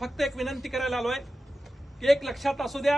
फक्त एक विनंती करायला आलोय की एक लक्षात असू द्या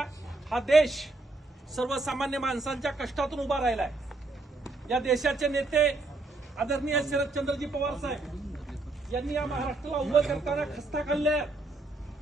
हा देश सर्वसामान्य माणसांच्या कष्टातून उभा राहिलाय. या देशाचे नेते आदरणीय शरदचंद्रजी पवार साहेब यांनी या महाराष्ट्राला उभं करताना खस्ता खाल्ल्या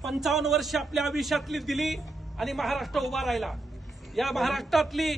पंचावन्न वर्ष आपल्या आयुष्यातली दिली आणि महाराष्ट्र उभा राहिला. या महाराष्ट्रातली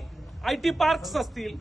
आय टी पार्क्स असतील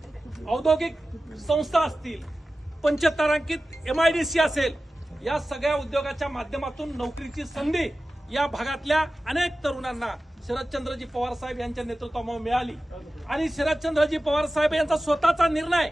औद्योगिक संस्था असतील पंचतारांकित एम आय डी सी असेल या सगळ्या उद्योगाच्या माध्यमातून नोकरीची संधी या भागातल्या अनेक तरुणांना शरदचंद्रजी पवार साहेब यांच्या नेतृत्वामुळे मिळाली. आणि शरदचंद्रजी पवार साहेब यांचा स्वतःचा निर्णय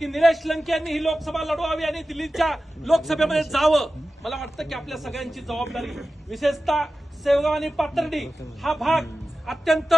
की निलेश लंके यांनी ही लोकसभा लढवावी आणि दिल्लीच्या लोकसभेमध्ये जावं. मला वाटतं की आपल्या सगळ्यांची जबाबदारी विशेषतः सेवगाव आणि पाथर्डी हा भाग अत्यंत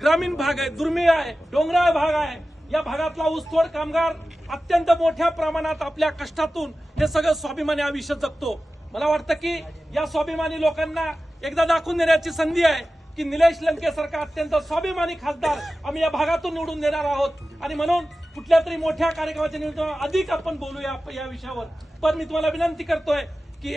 ग्रामीण भाग आहे दुर्मिळ आहे डोंगराळ भाग आहे. या भागातला ऊसतोड कामगार अत्यंत मोठ्या प्रमाणात आपल्या कष्टातून हे सगळं स्वाभिमानी आयुष्य जगतो. मला वाटतं की या स्वाभिमानी लोकांना एकदा दाखवून देण्याची संधी आहे की निलेश लंके सारखा अत्यंत स्वाभिमानी खासदार आम्ही या भागातून निवडून देणार आहोत. आणि म्हणून कुठल्या तरी मोठ्या कार्यक्रमाच्या निमित्तानं अधिक आपण बोलूया या विषयावर. पण मी तुम्हाला विनंती करतोय की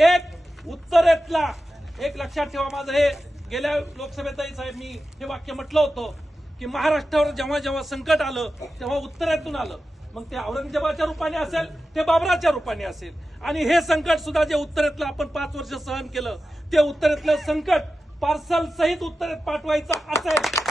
एक उत्तरेतला एक लक्षात ठेवा माझं हे. गेल्या लोकसभेतही साहेब मी हे वाक्य म्हटलं होतं की महाराष्ट्रावर जेव्हा जेव्हा संकट आलं तेव्हा उत्तरेतून आलं. मग ते औरंगजेबाच्या रूपाने असेल ते बाबराच्या रूपाने असेल. आणि हे संकट सुद्धा जे उत्तरेतलं आपण पाच वर्ष सहन केलं ते उत्तरेतलं संकट पार्सल सहित उत्तरेत पाठवायचं असेल आहे.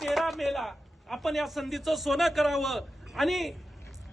तेरा मेला आपण या संधीचं सोनं करावं. आणि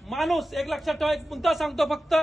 माणूस एक लक्षात ठेवा एक मुद्दा सांगतो फक्त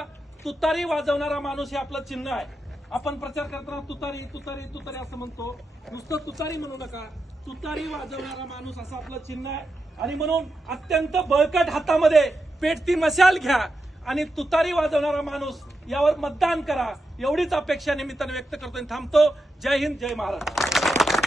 तुतारी वाजवणारा माणूस हे आपलं चिन्ह आहे. आपण प्रचार करताना तुतारी तुतारी तुतारी असं म्हणतो. नुसतं तुतारी म्हणू नका. तुतारी वाजवणारा माणूस असं आपलं चिन्ह आहे. आणि म्हणून अत्यंत बळकट हातामध्ये पेटती मशाल घ्या आणि तुतारी वाजवणारा माणूस यावर मतदान करा. एवढीच अपेक्षा निमित्ताने व्यक्त करतो आणि थांबतो. जय हिंद जय महाराष्ट्र.